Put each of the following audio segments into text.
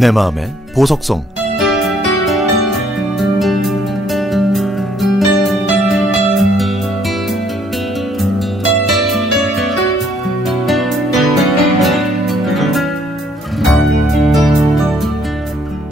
내 마음의 보석성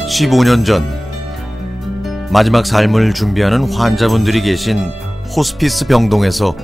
15년 전 마지막 삶을 준비하는 환자분들이 계신 호스피스 병동에서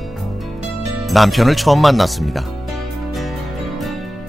남편을 처음 만났습니다.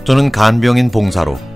저는 간병인 봉사로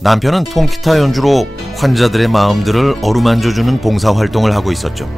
남편은 통기타 연주로 환자들의 마음들을 어루만져주는 봉사 활동을 하고 있었죠.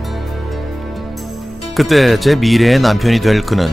그때 제 미래의 남편이 될 그는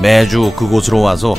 매주 그곳으로 와서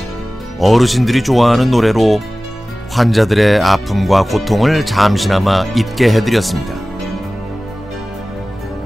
어르신들이 좋아하는 노래로 환자들의 아픔과 고통을 잠시나마 잊게 해드렸습니다.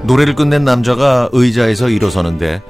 노래를 끝낸 남자가 의자에서 일어서는데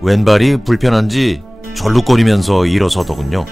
왼발이 불편한지 절룩거리면서 일어서더군요.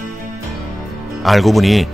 알고 보니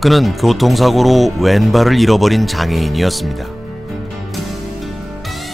그는 교통사고로 왼발을 잃어버린 장애인이었습니다.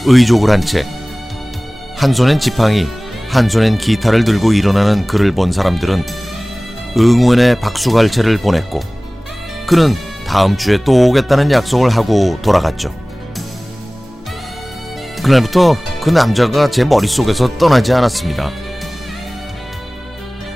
의족을 한 채, 한 손엔 지팡이, 한 손엔 기타를 들고 일어나는 그를 본 사람들은 응원의 박수갈채를 보냈고, 그는 다음 주에 또 오겠다는 약속을 하고 돌아갔죠. 그날부터 그 남자가 제 머릿속에서 떠나지 않았습니다.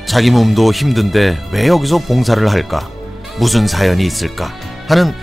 자기 몸도 힘든데 왜 여기서 봉사를 할까? 무슨 사연이 있을까? 하는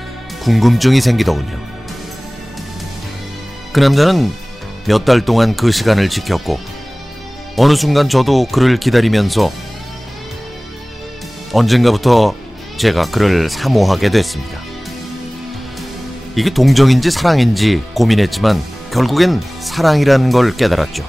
궁금증이 생기더군요. 그 남자는 몇 달 동안 그 시간을 지켰고, 어느 순간 저도 그를 기다리면서 언젠가부터 제가 그를 사모하게 됐습니다. 이게 동정인지 사랑인지 고민했지만 결국엔 사랑이라는 걸 깨달았죠.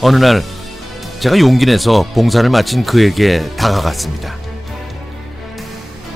어느 날 제가 용기 내서 봉사를 마친 그에게 다가갔습니다.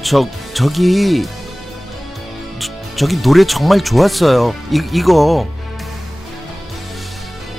저 저기 저, 기 노래 정말 좋았어요. 이, 이거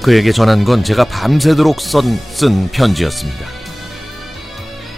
그에게 전한 건 제가 밤새도록 쓴, 쓴 편지였습니다.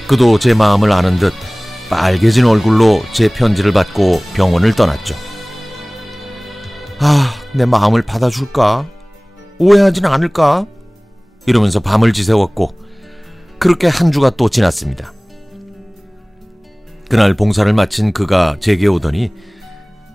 그도 제 마음을 아는 듯 빨개진 얼굴로 제 편지를 받고 병원을 떠났죠. 아, 내 마음을 받아줄까? 오해하지는 않을까? 이러면서 밤을 지새웠고, 그렇게 한 주가 또 지났습니다. 그날 봉사를 마친 그가 제게 오더니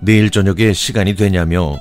내일 저녁에 시간이 되냐며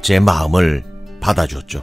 제 마음을 받아줬죠.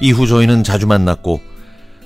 이후 저희는 자주 만났고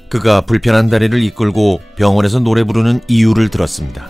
그가 불편한 다리를 이끌고 병원에서 노래 부르는 이유를 들었습니다.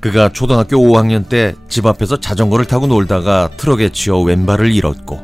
그가 초등학교 5학년 때 집 앞에서 자전거를 타고 놀다가 트럭에 치여 왼발을 잃었고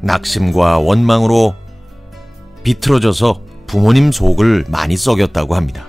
낙심과 원망으로 비틀어져서 부모님 속을 많이 썩였다고 합니다.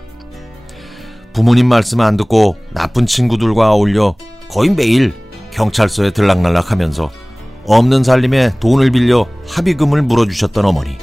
부모님 말씀 안 듣고 나쁜 친구들과 어울려 거의 매일 경찰서에 들락날락 하면서 없는 살림에 돈을 빌려 합의금을 물어주셨던 어머니.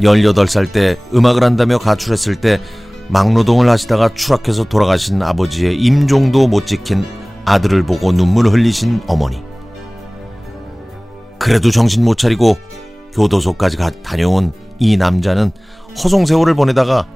18살 때 음악을 한다며 가출했을 때 막노동을 하시다가 추락해서 돌아가신 아버지의 임종도 못 지킨 아들을 보고 눈물 흘리신 어머니. 그래도 정신 못 차리고 교도소까지 가, 다녀온 이 남자는 허송세월을 보내다가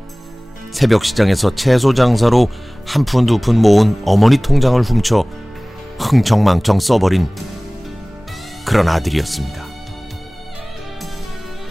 새벽 시장에서 채소 장사로 한 푼 두 푼 모은 어머니 통장을 훔쳐 흥청망청 써버린 그런 아들이었습니다.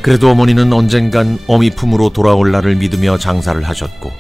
그래도 어머니는 언젠간 어미 품으로 돌아올 날을 믿으며 장사를 하셨고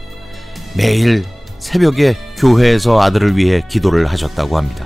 매일 새벽에 교회에서 아들을 위해 기도를 하셨다고 합니다.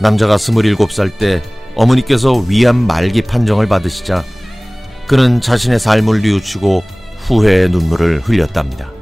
남자가 스물일곱 살때 어머니께서 위암 말기 판정을 받으시자 그는 자신의 삶을 뉘우치고 후회의 눈물을 흘렸답니다.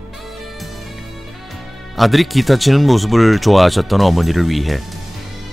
아들이 기타 치는 모습을 좋아하셨던 어머니를 위해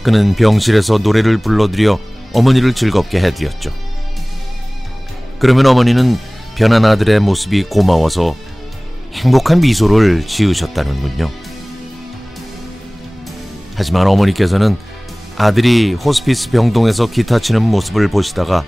그는 병실에서 노래를 불러드려 어머니를 즐겁게 해드렸죠. 그러면 어머니는 변한 아들의 모습이 고마워서 행복한 미소를 지으셨다는군요. 하지만 어머니께서는 아들이 호스피스 병동에서 기타 치는 모습을 보시다가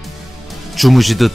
주무시듯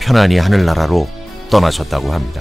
편안히 하늘나라로 떠나셨다고 합니다.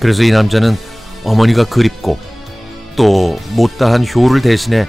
그래서 이 남자는 어머니가 그립고 또 못다한 효를 대신해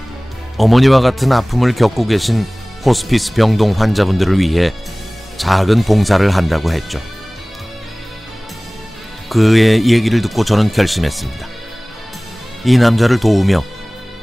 어머니와 같은 아픔을 겪고 계신 호스피스 병동 환자분들을 위해 작은 봉사를 한다고 했죠. 그의 얘기를 듣고 저는 결심했습니다. 이 남자를 도우며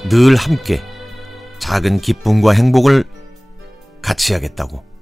늘 함께 작은 기쁨과 행복을 같이 하겠다고.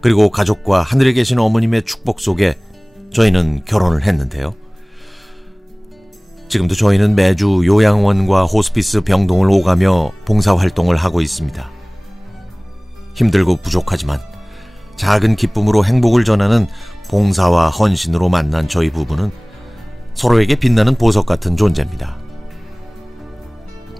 그리고 가족과 하늘에 계신 어머님의 축복 속에 저희는 결혼을 했는데요. 지금도 저희는 매주 요양원과 호스피스 병동을 오가며 봉사활동을 하고 있습니다. 힘들고 부족하지만 작은 기쁨으로 행복을 전하는 봉사와 헌신으로 만난 저희 부부는 서로에게 빛나는 보석 같은 존재입니다.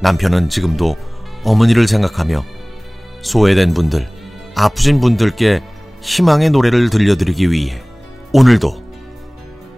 남편은 지금도 어머니를 생각하며 소외된 분들, 아프신 분들께 희망의 노래를 들려드리기 위해 오늘도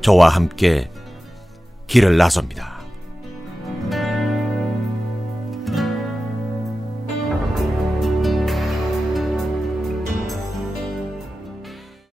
저와 함께 길을 나섭니다.